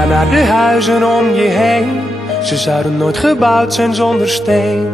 Maar naar de huizen om je heen. Ze zouden nooit gebouwd zijn zonder steen.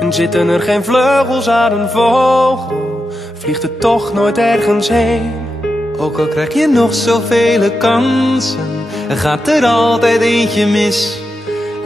En zitten er geen vleugels aan een vogel, vliegt het toch nooit ergens heen. Ook al krijg je nog zoveel kansen, er gaat er altijd eentje mis.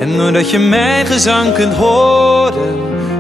En doordat je mijn gezang kunt horen,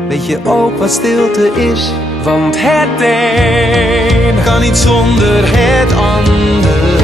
weet je ook wat stilte is. Want het een Kan niet zonder het ander.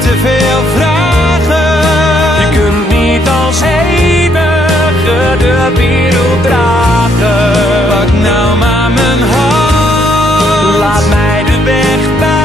Te veel vragen. Je kunt niet als enige de wereld dragen. Pak nou maar mijn hand. Laat mij de weg wijzen.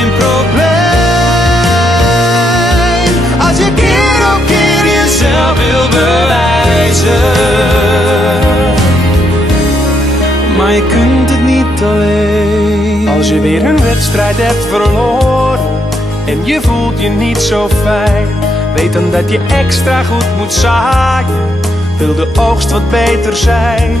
Maar je kunt het niet alleen. Als je weer een wedstrijd hebt verloren en je voelt je niet zo fijn, weet dan dat je extra goed moet zaaien. Wil de oogst wat beter zijn?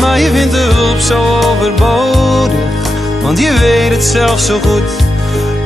Maar je vindt de hulp zo overbodig, want je weet het zelf zo goed.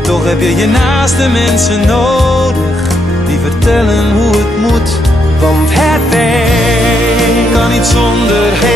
Toch heb je je naaste mensen nodig, die vertellen hoe het moet. Want het een Kan niet zonder het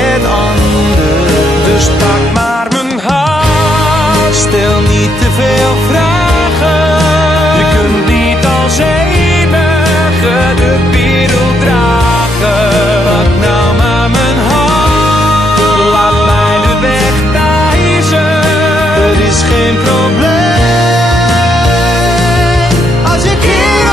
feel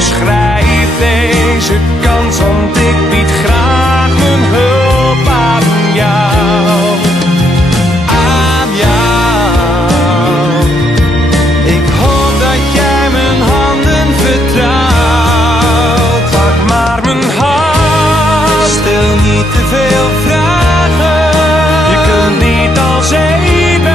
hand, dus